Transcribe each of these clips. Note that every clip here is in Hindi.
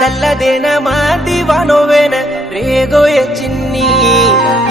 ದಲ್ಲದೇನ ಮಾದಿವಾನೋವೇನ ರೇಗೋಯ ಚಿನ್ನಿ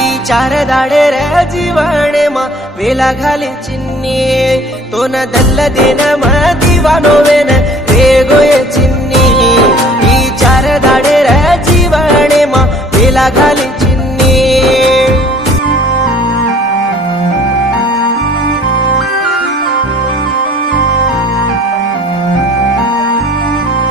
ಈ ಚಾರದಾಡೆರ ಜೀವಾಣೆ ಮಾ ವೇಲಾಗಾಲಿ ಚಿನ್ನಿ ತೋನ ದಲ್ಲದೇನ ಮಾದಿವಾನೋವೇನ ರೇಗೋಯ ಚಿನ್ನಿ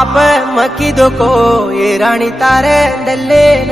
पाप मकी दोको ये रानी तारे दल्लेन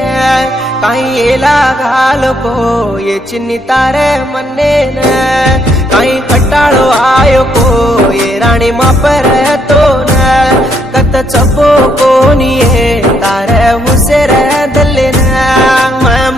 काई एला घालो को, ये चिन्नी तारे मन्ने न। काई कट्टाळो आयो को, ये राणी मापर तो न। कत चपो कोनी ये तारे हुसेर दल्लेन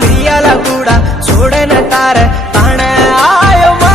मियाला गुडा छोडन तार ताण आयो मा।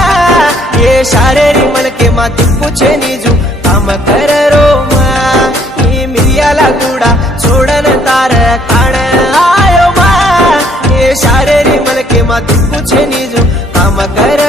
કુડા છોડન તાર કાણ આયો માં. એ શારેરી મલકે માં તું પૂછે નીજો કામ કરે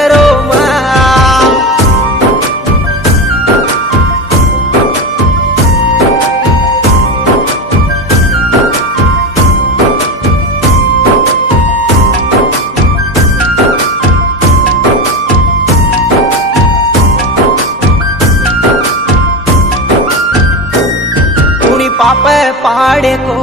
पाप पाडे को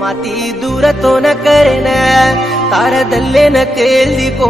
माती दूर तो न करेन तार दल्ले न केल्दी को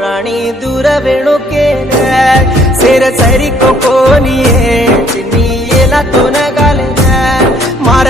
राणी दूर वेणु के न सेर सरी को कोनिये चिन्नी येला तो न गालेन मार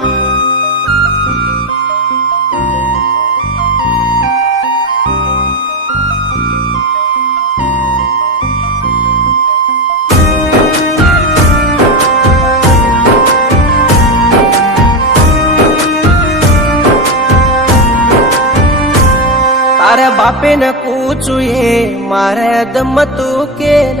आपे न पूछू ये, मारे दम तू के न।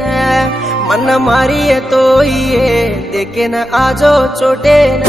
मन मारिए तो ये, देखे न आजो छोटे न।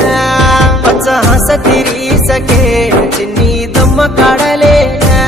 बच्चा हंस तिरी सके चिन्नी दम काड़ लेना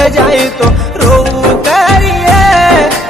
छूट जाई तो रोऊ करिए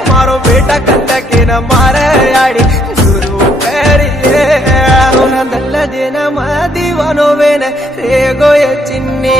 मारो बेटा कंदा के न मारे आड़ी गुरु करिए దల్ల దేన మా దీవనోవేన రేగోయ చిన్ని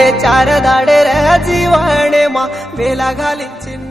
ఏ చారదాడెర జీవాణే మా వేలగాలి చిన్ని